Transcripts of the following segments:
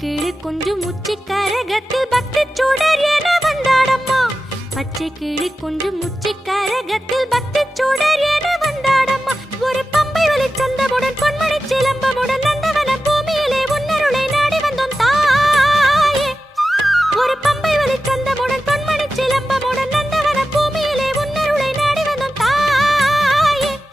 கிளி குஞ்சு முச்சி கரகத்தில் பக்தி சூடர் என வந்தாடம்மா. பச்சை கிளி குஞ்சு முச்சி கரகத்தில் பக்தி சூடர் என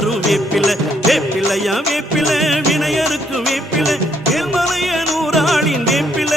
தரும் வேப்பில வேப்பிலையா வேப்பில வினையருக்கு வேப்பில வேல்மலைய நூறாளின் வேப்பில.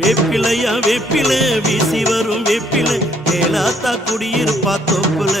வேப்பிலையா வேப்பில வீசி வரும் வேப்பில வேலாத்தா குடியிருப்பா தொப்புல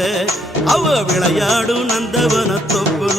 அவ விளையாடும் நந்தவன தொப்புல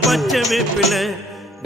பச்சை வேப்பில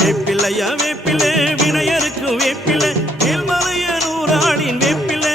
வேப்பிலையா வேப்பில. வினையருக்கு வேப்பில மேல்மலைய நூறாளின் வேப்பில.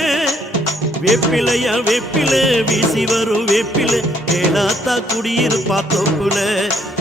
வேப்பிலையா வேப்பில வீசி வரும் வேப்பில. வேலாத்தா குடியிருப்பா தொப்புல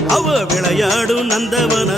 அவ விளையாடும் நந்தவன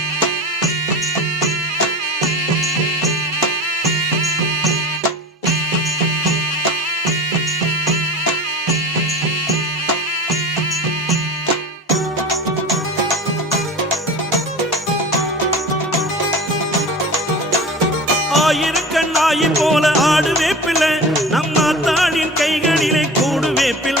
வேப்பில நம்ம தாளின் கைகளிலே கூடு வேப்பில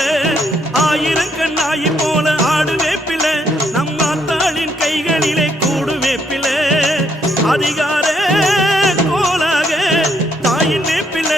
ஆயிரம் கண்ணாயி போல ஆடு வேப்பில நம்ம தாளின் கைகளிலே கூடு வேப்பில அதிகார கோலாக தாயின் வேப்பில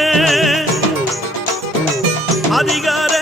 அதிகார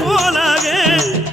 கோலாக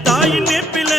தாயின் வேப்பில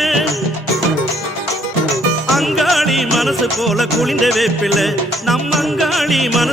அங்காளி மனசு போல குளிந்த வேப்பில.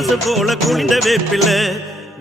மனசு போல குளிந்த வேப்பில.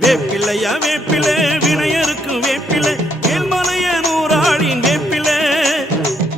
வேப்பிலையா வேப்பில? வினையருக்கும் வேப்பில. மேல்மலைய நூறாளின் வேப்பில.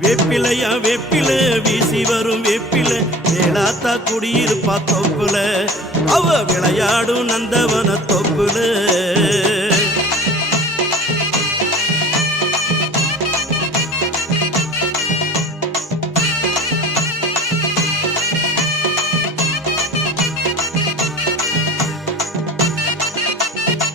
வேப்பிலையா வேப்பில? வீசி வரும் வேப்பில. வேளாத்தா குடியிருப்பா தொப்புல அவ விளையாடும் நந்தவன தொப்புல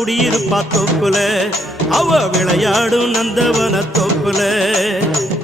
குடியிருப்பா தொப்புல அவ விளையாடும் நந்தவன தொப்புல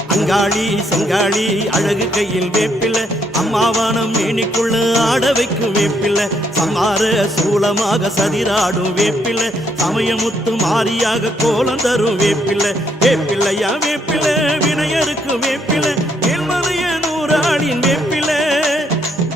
அங்காளி செங்காளி அழகு கையில் வேப்பில. அம்மாவானம் மேனிக்குள்ள ஆட வைக்கும் வேப்பில. சமார சூளமாக சதிராடும் வேப்பில. சமயமுத்து மாறியாக கோலம் தரும் வேப்பில. வேப்பில்லையா வேப்பில? வினையருக்கு வேப்பில. மேல்மலைய நூறாளின் வேப்பில.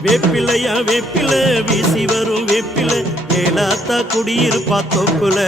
வேப்பில்லையா வேப்பில? வீசி வரும் வேப்பில. ஏலாத்தா குடியிருப்பா தொப்புல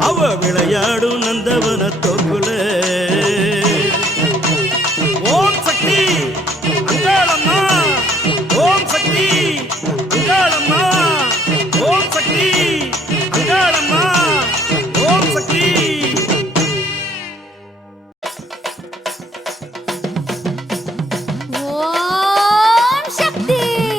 அவ விளையாடும் நந்தவன தொப்புல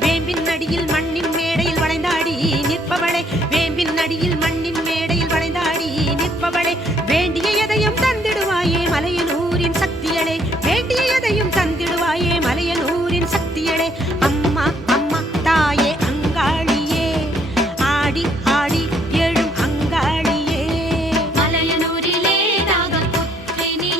வேம்பின் அடியில் மண்ணின்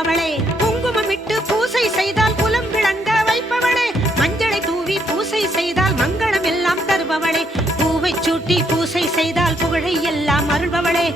வைப்பவளே. குங்குமமிட்டு பூசை செய்தால் புலம் விளங்க வைப்பவளே. மஞ்சளை தூவி பூசை செய்தால் மங்களம் எல்லாம் தருபவளே. பூவை சூட்டி பூசை செய்தால் புகழை எல்லாம் அருள்பவளே.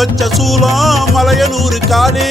வச்ச சூலம் மலையனூர் காளி.